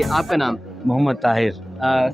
जी आपका नाम? मोहम्मद ताहिर।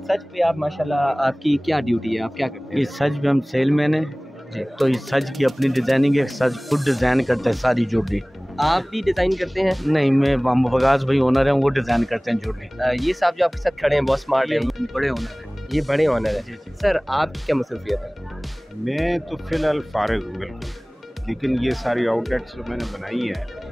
सच पे आप माशाल्लाह आपकी क्या ड्यूटी है? आप क्या करते हैं? इस सज में हम सेलमैन हैं। जी। तो इस सज की अपनी डिज़ाइनिंग है सज खुद डिज़ाइन करते हैं सारी ज्वेलरी आप भी डिज़ाइन करते हैं? नहीं मैं बगाज भाई ओनर हैं वो डिज़ाइन करते हैं ज्वेलरी ये साहब जो आपके साथ खड़े हैं बहुत स्मार्ट ये हैं बड़े ओनर हैं। ये बड़े ऑनर है। जी जी। सर आप क्या मसरूफियत है? मैं तो फ़िलहाल फारग हूँ बिल्कुल। लेकिन ये सारी आउटलेट्स जो मैंने बनाई है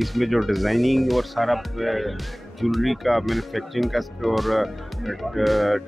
इसमें जो डिज़ाइनिंग और सारा ज्वेलरी का मैन्युफैक्चरिंग का और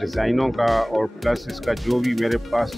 डिज़ाइनों का और प्लस इसका जो भी मेरे पास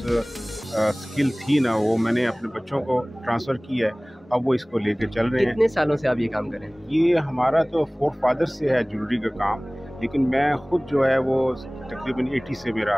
स्किल थी ना वो मैंने अपने बच्चों को ट्रांसफ़र किया है। अब वो इसको लेके चल रहे हैं। कितने सालों से आप ये काम करें ये हमारा तो फोर फादर से है ज्वेलरी का काम लेकिन मैं खुद जो है वो तकरीबन एटी से मेरा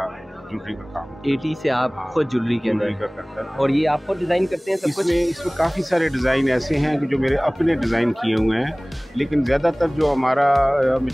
ज्वेलरी का काम एटी से आप हाँ, खुद ज्वेलरी के अंदर। का करता और ये आप खुद डिज़ाइन करते हैं सब कुछ? इसमें इसमें काफ़ी सारे डिज़ाइन ऐसे हैं कि जो मेरे अपने डिज़ाइन किए हुए हैं लेकिन ज़्यादातर जो हमारा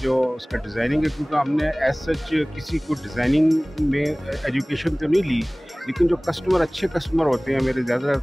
जो उसका डिज़ाइनिंग है क्योंकि हमने एज सच किसी को डिज़ाइनिंग में एजुकेशन तो नहीं ली लेकिन जो कस्टमर अच्छे कस्टमर होते हैं मेरे ज़्यादा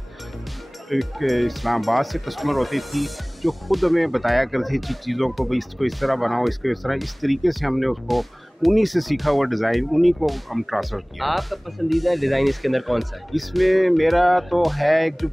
एक इस्लामाबाद से कस्टमर होती थी जो खुद हमें बताया करती थी चीज़ों को भाई इसको इस तरह बनाओ इसको इस तरह इस तरीके से हमने उसको उन्हीं से सीखा हुआ डिज़ाइन उन्हीं को हम ट्रांसफ़र किया। आपका पसंदीदा डिज़ाइन इसके अंदर कौन सा है? इसमें मेरा तो है एक जो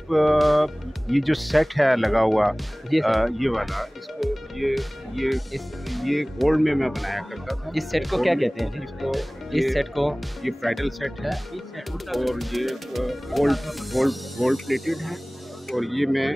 ये जो सेट है लगा हुआ अ, ये वाला इसको ये ये इस ये गोल्ड में मैं बनाया करता था। इस सेट को क्या कहते हैं? इसको इस सेट को? ये ब्राइडल सेट है। और ये गोल्ड गोल्ड गोल्ड प्लेटेड है। और ये मैं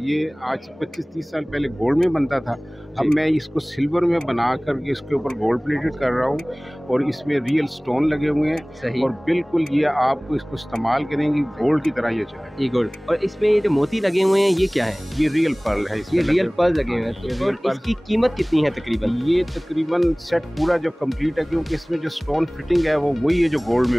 ये आज से पच्चीस तीस साल पहले गोल्ड में बनता था। अब मैं इसको सिल्वर में बना करके इसके ऊपर गोल्ड प्लेटेड कर रहा हूँ और इसमें रियल स्टोन लगे हुए हैं और बिल्कुल ये आपको इसको इस्तेमाल करेंगे गोल्ड की तरह ये चले ये गोल्ड और इसमें ये जो मोती लगे हुए हैं ये क्या है? ये रियल पर्ल है इसमें ये रियल पर्ल लगे हुए हैं। ये तो और इसकी कीमत कितनी है तकरीबन? ये तकरीबन सेट पूरा जो कंप्लीट है क्योंकि इसमें जो स्टोन फिटिंग है वो वही है जो गोल्ड में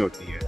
होती है।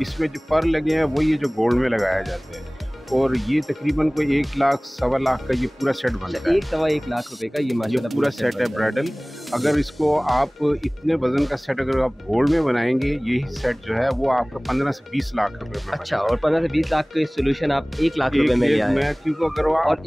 इसमें जो पर लगे हैं वही है जो गोल्ड में लगाया जाते हैं। और ये तकरीबन कोई एक लाख सवा लाख का ये पूरा सेट बनता अच्छा है। एक सवा एक लाख रुपए का ये ये माशाल्लाह पूरा सेट है ब्राइडल अगर इसको आप इतने वज़न का सेट अगर आप गोल्ड में बनाएँगे यही सेट जो है वो आपका पंद्रह से बीस लाख रुपए में अच्छा और पंद्रह से बीस लाख का सोल्यूशन आप एक लाख रुपए में क्योंकि अगर और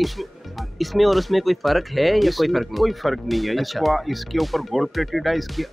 इसमें और उसमें कोई फ़र्क है या कोई फ़र्क नहीं? कोई फ़र्क नहीं है। अच्छा। इसको इसके ऊपर गोल्ड प्लेटेड है इसके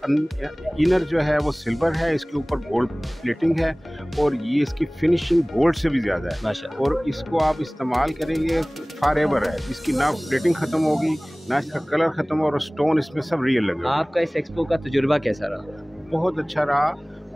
इनर जो है वो सिल्वर है इसके ऊपर गोल्ड प्लेटिंग है और ये इसकी फिनिशिंग गोल्ड से भी ज़्यादा है। और इसको आप इस्तेमाल करेंगे फार एवर है। इसकी ना प्लेटिंग ख़त्म होगी ना इसका कलर ख़त्म और स्टोन इसमें सब रियल लगे आपका इस एक्सपो का तजुर्बा कैसा रहा? बहुत अच्छा रहा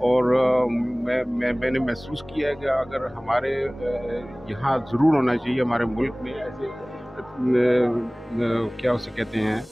और मैं, मैं मैंने महसूस किया है कि अगर हमारे यहाँ ज़रूर होना चाहिए हमारे मुल्क में ऐसे क्या उसे कहते हैं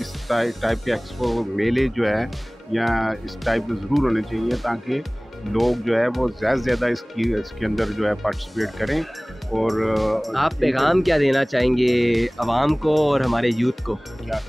इस टाइप टाइप के एक्सपो मेले जो है या इस टाइप में ज़रूर होने चाहिए ताकि लोग जो है वो ज़्यादा से ज़्यादा इसकी इसके अंदर जो है पार्टिसिपेट करें और आप पैगाम क्या देना चाहेंगे आवाम को और हमारे यूथ को? क्या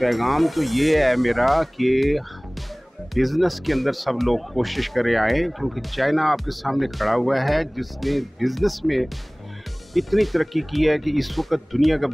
पैगाम तो ये है मेरा कि बिज़नेस के अंदर सब लोग कोशिश करें आए क्योंकि चाइना आपके सामने खड़ा हुआ है जिसने बिज़नेस में इतनी तरक्की की है कि इस वक्त दुनिया का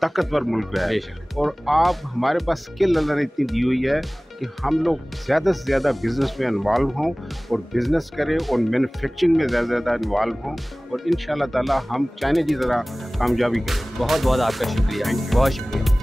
ताकतवर मुल्क है। और आप हमारे पास स्किल अल्लाह ने इतनी दी हुई है कि हम लोग ज़्यादा से ज़्यादा बिज़नेस में इन्वॉल्व हों और बिज़नेस करें और मैनुफेक्चरिंग में ज़्यादा से ज़्यादा इन्वॉल्व हों और इन ताला हम चाइना की तरह कामयाबी करें। बहुत बहुत आपका शुक्रिया। बहुत शुक्रिया।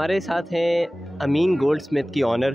हमारे साथ हैं अमीन गोल्ड स्मिथ की ऑनर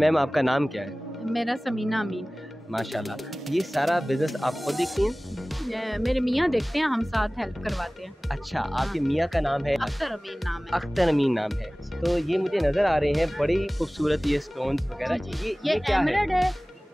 मैम आपका नाम क्या है? मेरा समीना अमीन। माशाल्लाह। ये सारा बिज़नेस आप खुद देखती हैं? मेरे मियाँ देखते हैं हम साथ हेल्प करवाते हैं। अच्छा आपके मियाँ का नाम है? अख्तर अमीन नाम है। अख्तर अमीन नाम है। तो ये मुझे नज़र आ रहे हैं बड़ी खूबसूरत ये स्टोन्स वगैरह। ये ये ये क्या है? है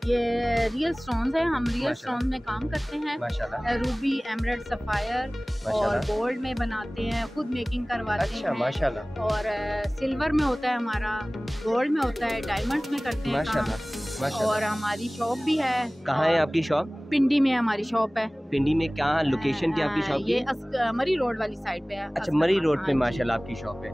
ये रियल स्टोन है हम रियल स्टोन स्टोन्स में काम करते हैं। रूबी एमरेड सफायर और गोल्ड में बनाते हैं खुद मेकिंग करवाते अच्छा हैं। माशाल्लाह। और सिल्वर में होता है हमारा गोल्ड में होता है डायमंड्स में करते हैं माशाल्लाह। और हमारी शॉप भी है। कहाँ है आपकी शॉप पिंडी में हमारी शॉप है। पिंडी में क्या लोकेशन की आपकी शॉप ये की मरी रोड वाली साइड पे है अच्छा मरी रोड पे हाँ माशाल्लाह आपकी शॉप है।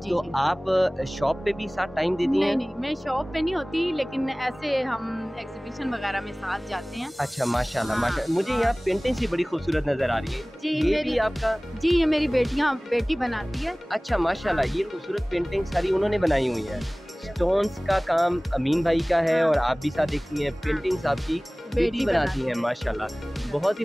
तो आप शॉप पे भी साथ टाइम देती हैं? नहीं मैं शॉप पे नहीं होती लेकिन ऐसे हम एग्जीबिशन वगैरह में साथ जाते हैं। अच्छा माशाल्लाह हाँ, माशाल्लाह मुझे हाँ। यहाँ पेंटिंग सी बड़ी खूबसूरत नज़र आ रही है। जी ये मेरी भी आपका जी ये मेरी बेटियाँ बेटी बनाती है। अच्छा माशाल्लाह ये खूबसूरत पेंटिंग सारी उन्होंने बनाई हुई है। स्टोन्स का काम अमीन भाई का है हाँ। और आप भी साथ देखती हैं पेंटिंग्स आपकी बेटी बनाती हैं माशाल्लाह। बहुत ही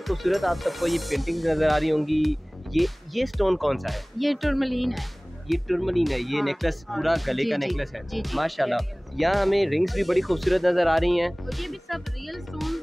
खूबसूरत आप सबको ये पेंटिंग्स नज़र आ रही होंगी। ये ये स्टोन कौन सा है? ये टुरमलीन है। ये टुरमलिन है ये हाँ, नेकलेस हाँ, पूरा गले का नेकलेस है। माशाल्लाह। यहाँ हमें रिंग्स भी बड़ी खूबसूरत नज़र आ रही है। ये भी सब real stone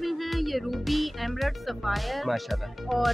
ruby emerald sapphire माशाल्लाह। और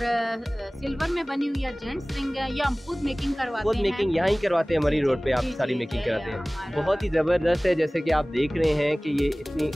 सिल्वर में बनी हुई है जेंट्स रिंग है ये हम खुद मेकिंग करवाते खुद हैं। मेकिंग यहाँ ही करवाते हैं मरी रोड पे आप सारी मेकिंग कराते हैं। बहुत ही ज़बरदस्त है जैसे कि आप देख रहे हैं कि ये इतनी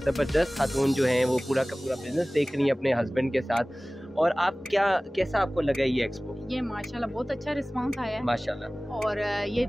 ज़बरदस्त खातून जो है वो पूरा का पूरा बिज़नेस देख रही है अपने हस्बैंड के साथ। और आप क्या कैसा आपको लगा ये एक्सपो ये माशाल्लाह बहुत अच्छा रिस्पांस आया है। माशाल्लाह। और ये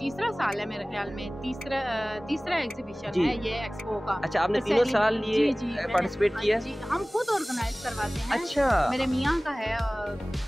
तीसरा साल है मेरे ख्याल में तीसरा तीसरा एग्जीबिशन है ये एक्सपो का। अच्छा आपने तीनों साल ये पार्टिसिपेट किया हाँ? जी हम खुद ऑर्गेनाइज करवाते हैं। अच्छा। मेरे मियाँ का है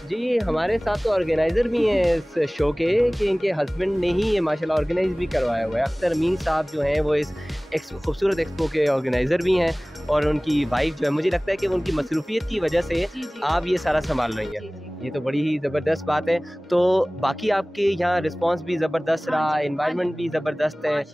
जी हमारे साथ तो ऑर्गेनाइजर भी हैं इस शो के कि इनके हस्बैंड ने ही ये माशाल्लाह ऑर्गेनाइज भी करवाया हुआ है। अख्तर मीन साहब जो हैं वो इस खूबसूरत एक्सपो के ऑर्गेनाइजर भी हैं और उनकी वाइफ जो है मुझे लगता है कि उनकी मसरूफियत की वजह से जी जी। आप ये सारा संभाल रही हैं। ये तो बड़ी ही ज़बरदस्त बात है। तो बाकी आपके यहाँ रिस्पांस भी ज़बरदस्त हाँ रहा इन्वायरमेंट भी ज़बरदस्त है।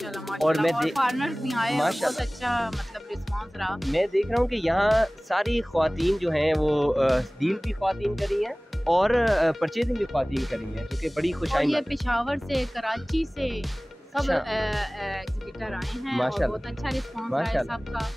और मैं और दे- फार्मर्स भी आए बहुत अच्छा मतलब रिस्पांस रहा। मैं देख रहा हूँ कि यहाँ सारी खातन जो हैं वो डील भी खातन करी हैं और परचेजिंग भी खातन करी हैं जो कि बड़ी ये बात है। पेशावर से कराची से सब अच्छा। एग्जीबिटर आए हैं। बहुत अच्छा रिस्पांस है सबका।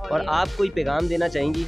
और आप कोई पैगाम देना चाहेंगी?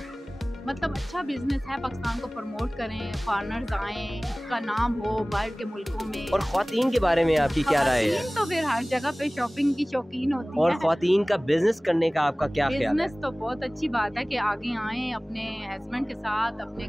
मतलब अच्छा बिज़नेस है पाकिस्तान को प्रमोट करें फॉरनर्स आए इसका नाम हो बाहर के मुल्कों में। और खातन के बारे में आपकी क्या राय है? तो फिर हर जगह पे शॉपिंग की शौकीन होती और है। खातन का बिज़नेस करने का आपका क्या ख्याल है? बिज़नेस तो बहुत अच्छी बात है कि आगे आए अपने हस्बैंड के साथ अपने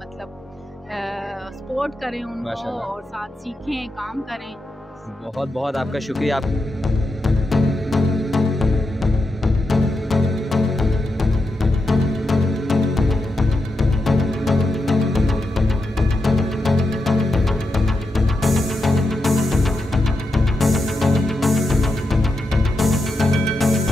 मतलब सपोर्ट करें उनको और साथ सीखें काम करें। बहुत बहुत आपका शुक्रिया। आप